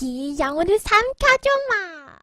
어디 영혼을 삼켜줘마.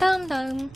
다음 다음.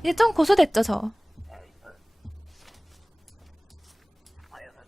이제 좀 고소됐죠 저?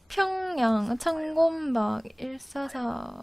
평양 창곤박 144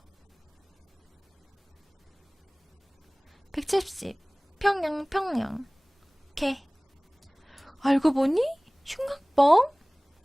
170 평양 평양. 개 알고 보니 흉악범?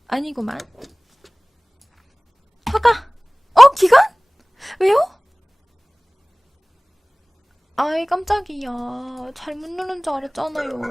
아니구만. 허가. 어 기간 왜요? 아이 깜짝이야. 잘못 누른 줄 알았잖아요.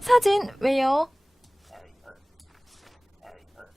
사진 왜요?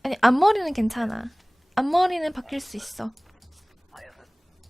아니 앞머리는 괜찮아. 앞머리는 바뀔 수 있어.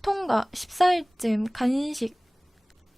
통과. 14일쯤 간식.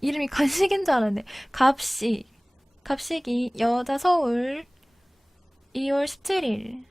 이름이 간식인 줄 알았네. 갑식. 갑식이 여자 서울. 2월 17일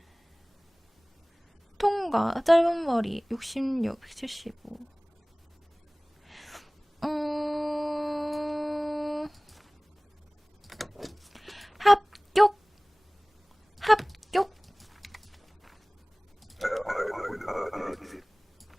통과. 짧은 머리 66, 175 음... 합격. 합격.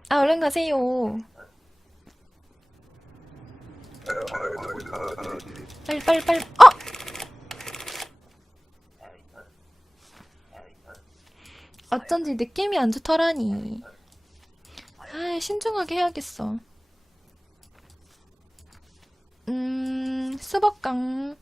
아 얼른 가세요. 빨리 빨리 빨리. 어! 어쩐지 느낌이 안 좋더라니. 아, 신중하게 해야겠어. 음, 수박강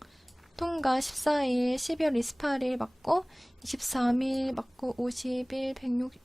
통과 14일, 12월 28일 맞고, 23일 맞고, 50일, 160,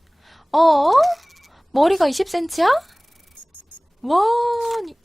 어? 머리가 20cm야? 와, 니-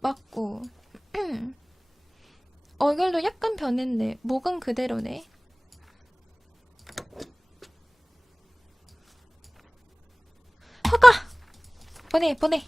맞고, 얼굴도 약간 변했네. 목은 그대로네. 허가! 보내, 보내.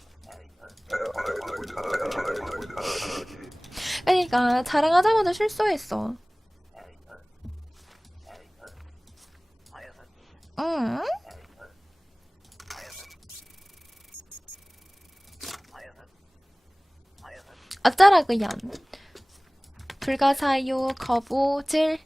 그러니까 자랑하자마자 실수했어. 응? 어쩌라고연. 불가사유, 거부질.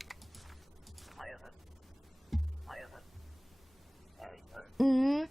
음.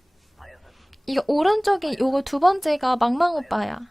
이거 오른쪽에 요거 두 번째가 망망 오빠야.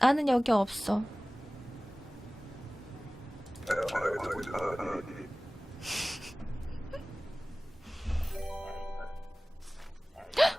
나는 여기 없어.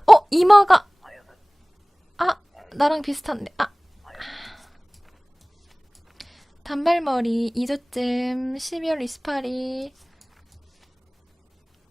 어 이마가 아 나랑 비슷한데 아 단발머리 2주쯤 12월 28일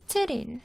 7일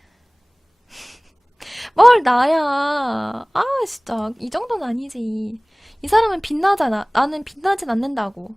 뭘 나야. 아, 진짜. 이 정도는 아니지. 이 사람은 빛나잖아. 나는 빛나진 않는다고.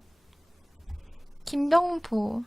김병포.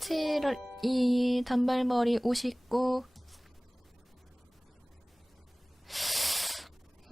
7월 2 단발머리 59.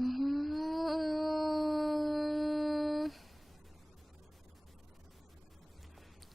음...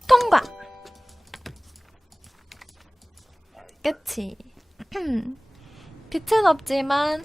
통과! 끝이. 빛은 없지만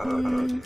음,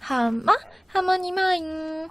하마? 하모님 하잉.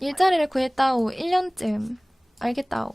일자리를 구했다오. 1년쯤. 알겠다오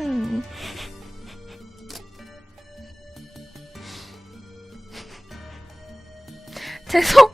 음. 죄송.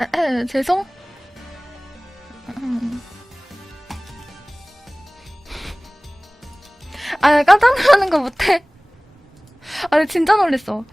에, 에, 죄송. 음. 아, 깜짝 놀라는 거 못해. 아, 진짜 놀랬어.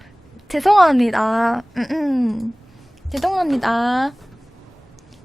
죄송합니다. 음, 음. 죄송합니다.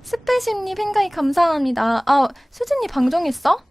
스페심님 팬가입 감사합니다. 아, 수진이 방종했어?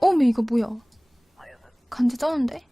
어머, 이거 뭐야? 간지 쩌는데?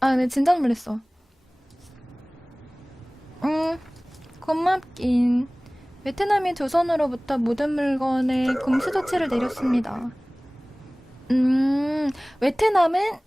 아, 네, 진짜 놀랬어. 음, 고맙긴. 베트남이 조선으로부터 모든 물건에 공수 조치를 내렸습니다. 음, 베트남은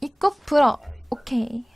입국 불어. 오케이.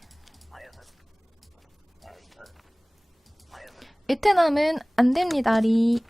베트남은 안 됩니다, 리.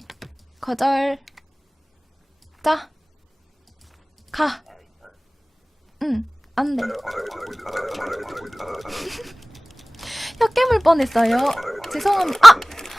거절. 자. 가. 응, 안 돼. 혀 깨물 뻔했어요. 죄송합니다. 아!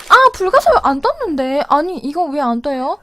아, 불가사유 안 떴는데. 아니, 이거 왜 안 떠요?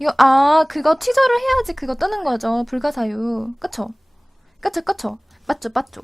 이거, 아, 그거 취소를 해야지 그거 뜨는 거죠. 불가사유. 그쵸? 그쵸, 그쵸? 맞죠, 맞죠?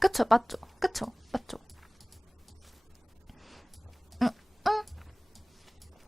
그쵸, 맞죠? 그쵸, 맞죠? 응, 응.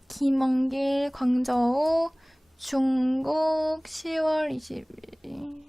김원길, 광저우, 중국, 10월 20일.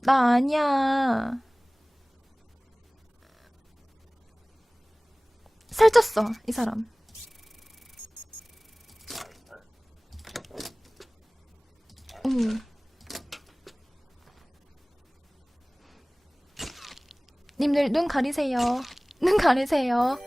나 아니야. 살쪘어, 이 사람. 음. 님들 눈 가리세요. 눈 가리세요.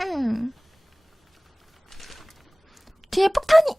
음. 뒤에 폭탄이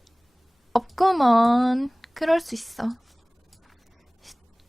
없구먼. 그럴 수 있어.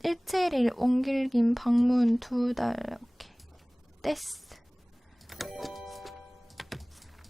17일 옮길김 방문 두 달. 오케이. 됐어.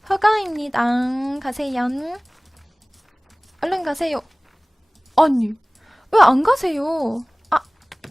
허가입니다. 가세요. 얼른 가세요. 아니, 왜 안 가세요? 아,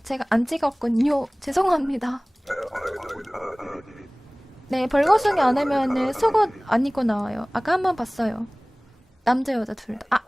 제가 안 찍었군요. 죄송합니다. 네, 벌거숭이 안 하면은 속옷 안 입고 나와요. 아까 한 번 봤어요. 남자, 여자 둘 다. 아!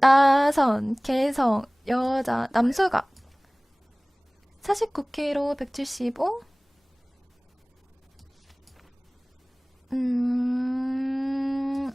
나선, 개성, 여자, 남수가. 49kg, 175? 음,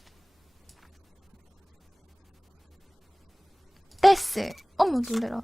떼스. 어머, 놀래라.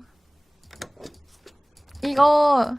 이거,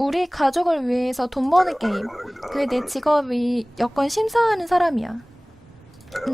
우리 가족을 위해서 돈 버는 게임. 그게 내 직업이 여권 심사하는 사람이야. 응.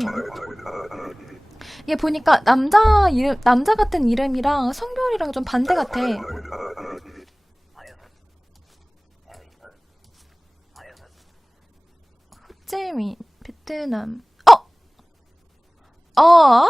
이게 보니까 남자 이름, 남자 같은 이름이랑 성별이랑 좀 반대 같아. 호찌민, 베트남. 어! 어?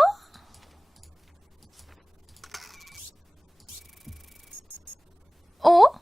어?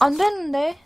안 되는데.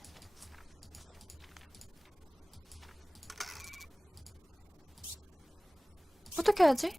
어떻게 하지?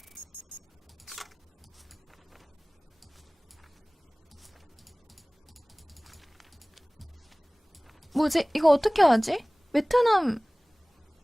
뭐지? 이거 어떻게 하지? 베트남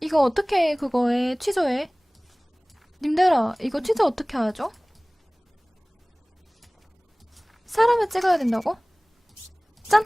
이거 어떻게 그거에 취소해? 님들아 이거 취소 어떻게 하죠? 사람을 찍어야 된다고? 짠!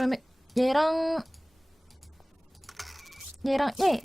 그러면 얘랑 얘랑 얘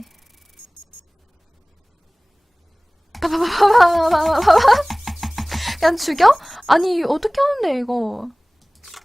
그냥 죽여? 아니 어떻게 하는데 이거?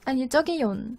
아니 저기yon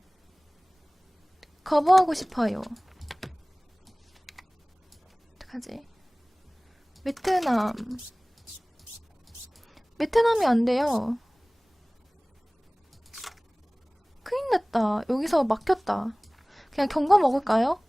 거부하고 싶어요. 어떡하지? 베트남. 베트남이 안 돼요 큰일 났다 여기서 막혔다 그냥 경고 먹을까요?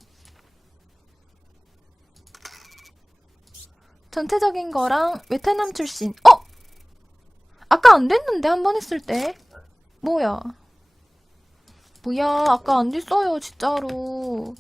전체적인 거랑 베트남 출신. 어? 아까 안 됐는데 한 번 했을 때. 뭐야? 뭐야? 아까 안 됐어요, 진짜로.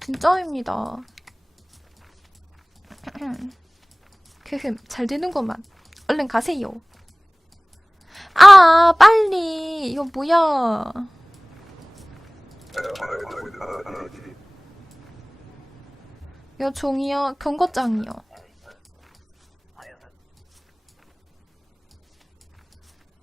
진짜입니다. 크흠, 잘 되는구만. 얼른 가세요. 아, 빨리. 이거 뭐야? 이거 종이요? 경고장이요.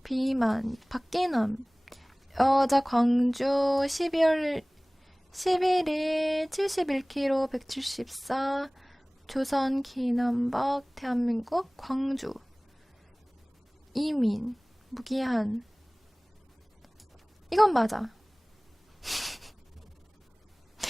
비만, 박기남, 여자 광주 12월 11일 71kg 174 조선 기남박 대한민국 광주. 이민 무기한. 이건 맞아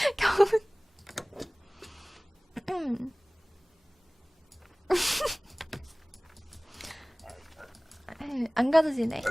경은 안 가져지네.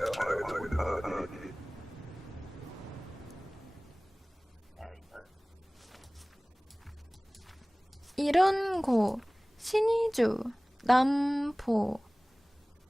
이런 고 신이주 남포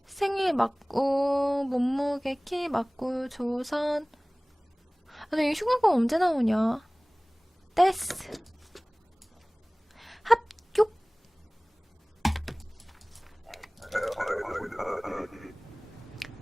생일 맞고 몸무게 키 맞고 조선. 아니 휴가가 언제 나오냐? 떼스. 합격.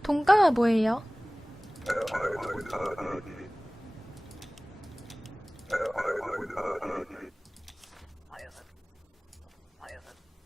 동가가 뭐예요?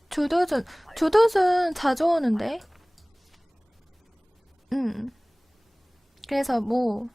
조도순, 조도순 자주 오는데? 음. 그래서 뭐,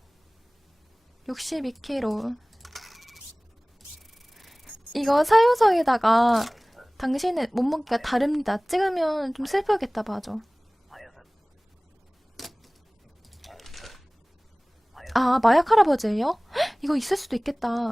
62kg. 이거 사유서에다가 당신의 몸무게가 다릅니다. 찍으면 좀 슬프겠다, 맞아. 아, 마약 할아버지예요? 헉, 이거 있을 수도 있겠다.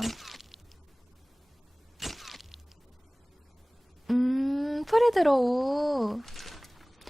음, 프리드로우.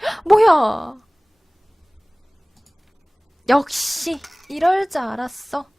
헉, 뭐야? 역시 이럴 줄 알았어.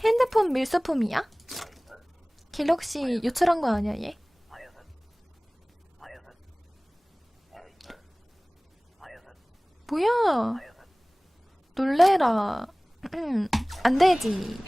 핸드폰 밀수품이야? 갤럭시 유출한 거 아니야, 얘? 뭐야? 놀래라. 음, 안 되지.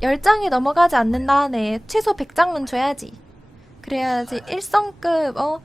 10장이 넘어가지 않는다 하네. 최소 100장은 줘야지. 그래야지 1성급, 어,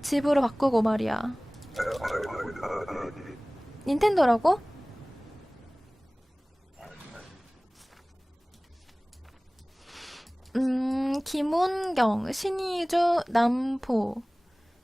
집으로 바꾸고 말이야. 닌텐도라고? 음, 김운경, 신이주, 남포.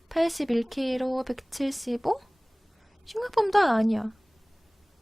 81kg, 175? 흉악범도 아니야.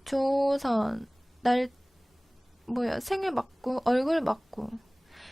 조선, 날, 뭐야, 생일 맞고, 얼굴 맞고.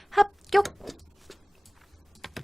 합격!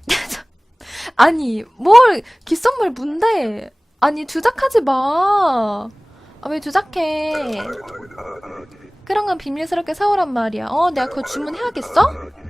아니, 뭘, 기선물 뭔데? 아니, 주작하지 마. 아, 왜 주작해? 그런 건 비밀스럽게 사오란 말이야. 어, 내가 그거 주문해야겠어?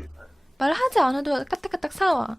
말하지 않아도 까딱까딱 사와.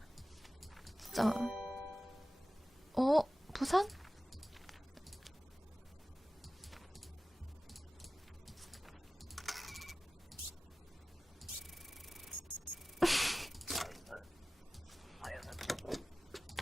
진짜. 어, 부산?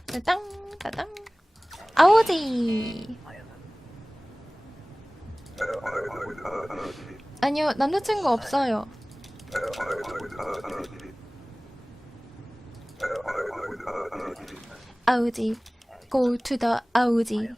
짜장, 짜장. 아오지. 아니요, 남자친구 없어요. 아우지. Go to the 아우지.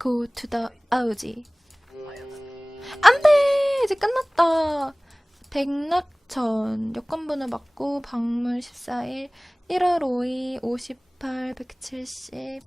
Go to the 아우지. 안 돼! 이제 끝났다. 백낙천. 여권번호 맞고, 방문 14일, 1월 5일, 58, 170.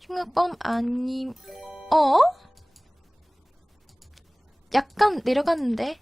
흉악범 아님, 어? 약간 내려갔는데?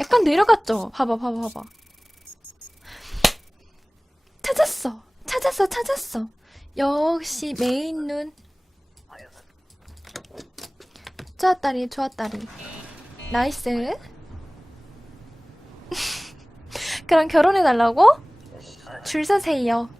약간 내려갔죠? 봐봐, 봐봐, 봐봐. 찾았어! 찾았어! 역시 메인 눈. 좋았다리, 좋았다리. 나이스. 그럼 결혼해달라고? 줄 서세요.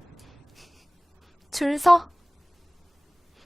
줄 서.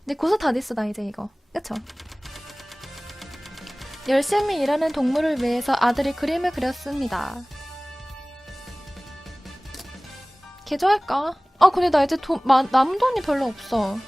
근데 고소 다 됐어, 나 이제 이거. 그쵸? 열심히 일하는 동물을 위해서 아들이 그림을 그렸습니다. 개조할까? 아, 근데 나 이제 돈, 마, 남은 돈이 별로 없어.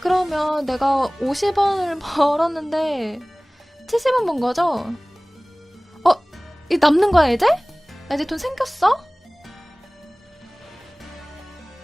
그러면 내가 50원을 벌었는데 70원 번 거죠? 어? 이 남는 거야, 이제? 나 이제 돈 생겼어?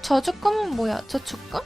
저축금은 뭐야? 저축금?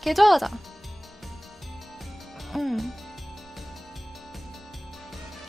개조하자. 응.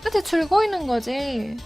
끝에 줄고 있는 거지.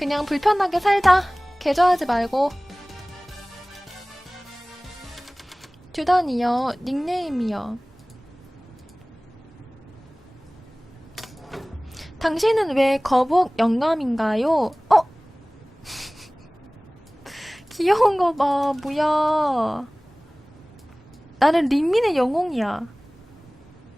그냥 불편하게 살자. 개조하지 말고. 듀단이요. 닉네임이요. 당신은 왜 거북 영감인가요? 어? 귀여운 거 봐. 뭐야. 나는 린민의 영웅이야.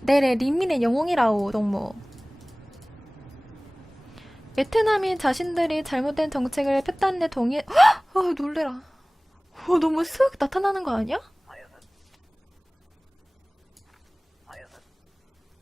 네네, 린민의 영웅이라오, 동무. 베트남이 자신들이 잘못된 정책을 폈다는 데 동의, 헉! 아, 놀래라. 어, 너무 쓱 나타나는 거 아니야?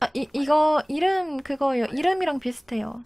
아, 이, 이거 이름 그거예요. 이름이랑 비슷해요.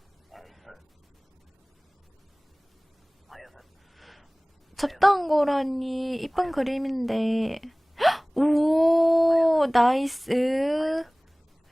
접다한 거라니 이쁜 그림인데 헉! 오 나이스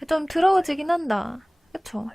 좀 더러워지긴 한다 그쵸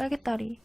알겠다리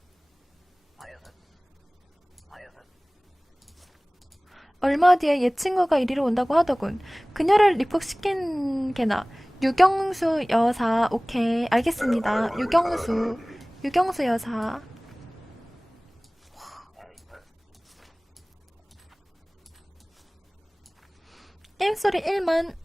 얼마 뒤에 옛 친구가 이리로 온다고 하더군. 그녀를 입국시킨 게나. 유경수 여사 오케이. 알겠습니다. 유경수. 유경수 여사. 게임 소리 1만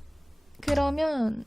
그러면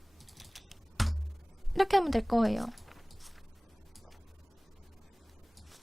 이렇게 하면 될 거예요.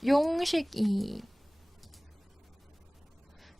용식이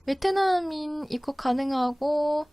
베트남인 입국 가능하고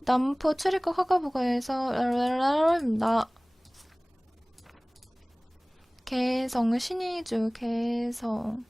남포 출입국 허가 부과해서 나 개성 신의주 개성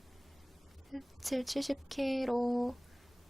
7 70kg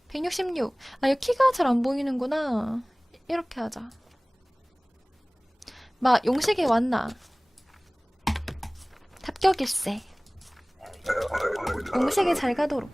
166. 아, 이거 키가 잘 안 보이는구나. 이렇게 하자. 마, 용식이 왔나? 합격일세. 용식이 잘 가도록.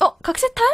어, 각시탈?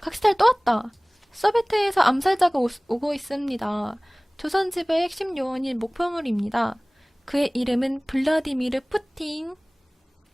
각시탈 또 왔다. 소비에트에서 암살자가 오, 오고 있습니다. 조선지배의 핵심 요원인 목표물입니다. 그의 이름은 블라디미르 푸틴.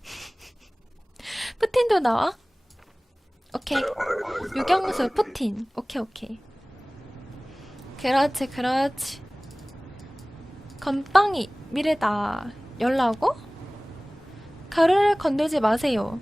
푸틴도 나와? 오케이. 유경수 푸틴. 오케이, 오케이. 그렇지, 그렇지. 건빵이 미래다. 열라고? 가루를 건들지 마세요.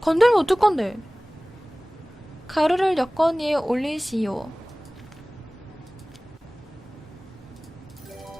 건들면 어쩔 건데? 가루를 여권 위에 올리시오.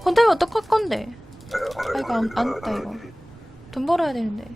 건들면 어떡할 건데? 아, 이거 안, 안 됐다, 이거. 돈 벌어야 되는데.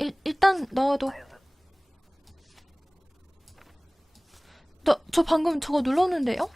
일, 일단 넣어도. 너, 저 방금 저거 눌렀는데요?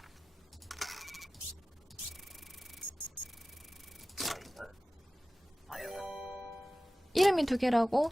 이름이 두 개라고?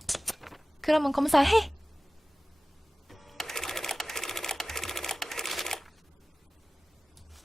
그러면 검사해!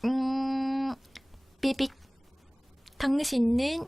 음, 삐빅. 당신은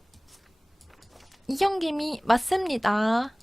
이형김이 맞습니다.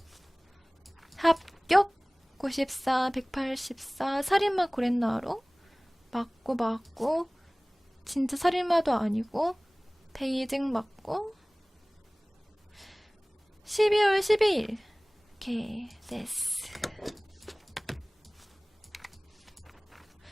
합격 94, 184, 살인마 고렛나루 맞고 맞고 진짜 살인마도 아니고 베이징 맞고 12월 12일 오케이 데스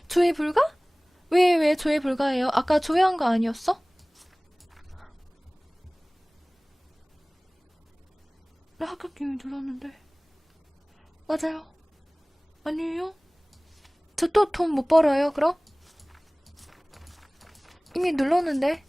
조회 불가? 왜, 왜 조회 불가해요? 아까 조회한 거 아니었어? 나 합격님이 눌렀는데. 맞아요. 아니에요? 저 또 돈 못 벌어요, 그럼? 이미 눌렀는데.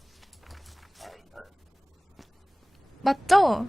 맞죠?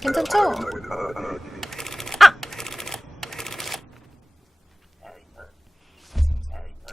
괜찮죠? 아!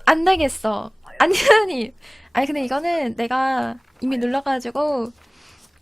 안 되겠어. 아니, 아니. 아니, 근데 이거는 내가 이미 눌러가지고,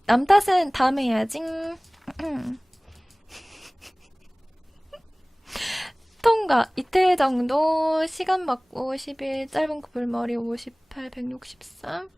남 탓은 다음에 해야지. 통과. 이틀 정도 시간 맞고 10일 짧은 구불머리 58, 163.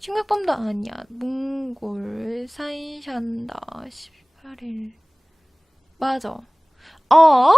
흉악범도 아니야. 몽골, 사이샨다, 18일. 맞아. 어?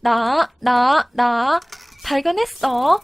나, 나, 나, 발견했어.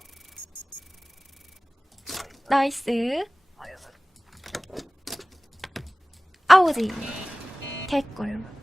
나이스. 아우지. 개꿀.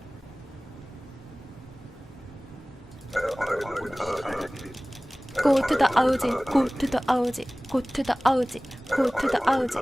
Go to the 아우지. Go to the 아우지. Go to the 아우지. Go to the 아우지.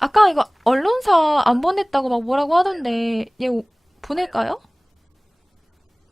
아까 이거 언론사 안 보냈다고 막 뭐라고 하던데 얘 오- 보낼까요?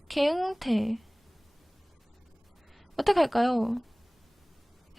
개응태. 어떡할까요?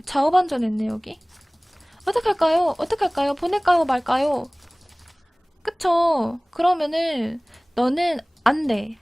좌우반전했네 여기. 어떡할까요? 어떡할까요? 보낼까요? 말까요? 그쵸? 그러면은 너는 안 돼.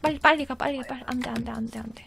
빨리 빨리 가 빨리 빨리 안돼 안돼 안돼 안돼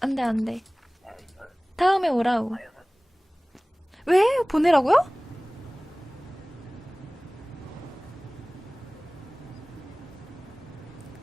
안돼 안돼 다음에 오라우 왜 보내라고요?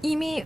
이미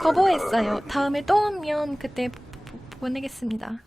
거부했어요. 다음에 또 오면 그때 보- 보- 보내겠습니다.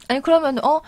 아니 그러면 어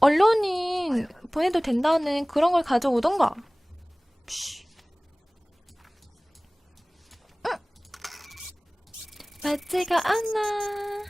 언론인 보내도 된다는 그런 걸 가져오던가. 씨. 응. 맞지가 않아.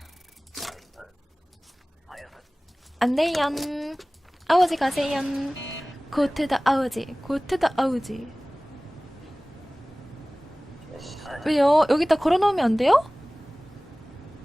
안 돼요. 아버지 가세요. 고트다 아우지 고트다 아우지 왜요? 여기다 걸어놓으면 안 돼요?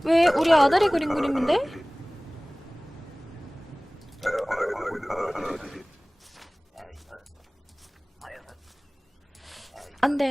왜 우리 아들이 그린 그림인데?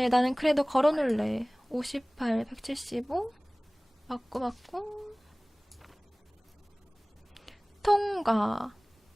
안돼 나는 그래도 걸어놓을래 58, 175 맞고 맞고 통과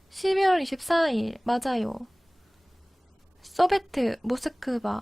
12월 24일 맞아요. 소베트 모스크바.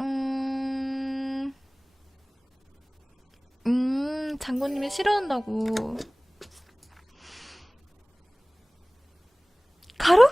음, 음, 장군님이 싫어한다고. 가루?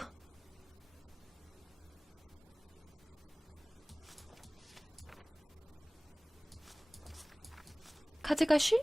가져가실?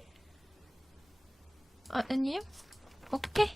아, 아니요. 오케이.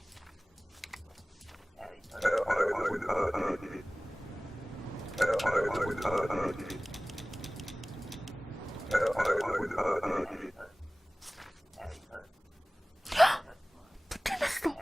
붙여놨어.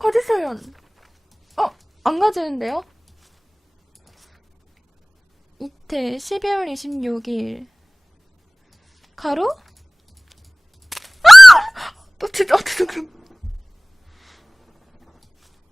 어디서요? 어, 안 가지는데요? 이틀 12월 26일 가루? 아! 어떻게 어떻게 그럼?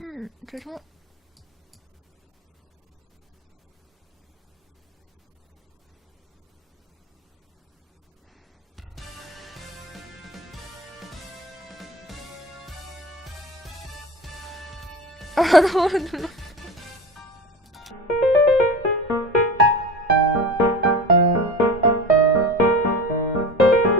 음, 죄송. 아, 나 머리 눌렀어.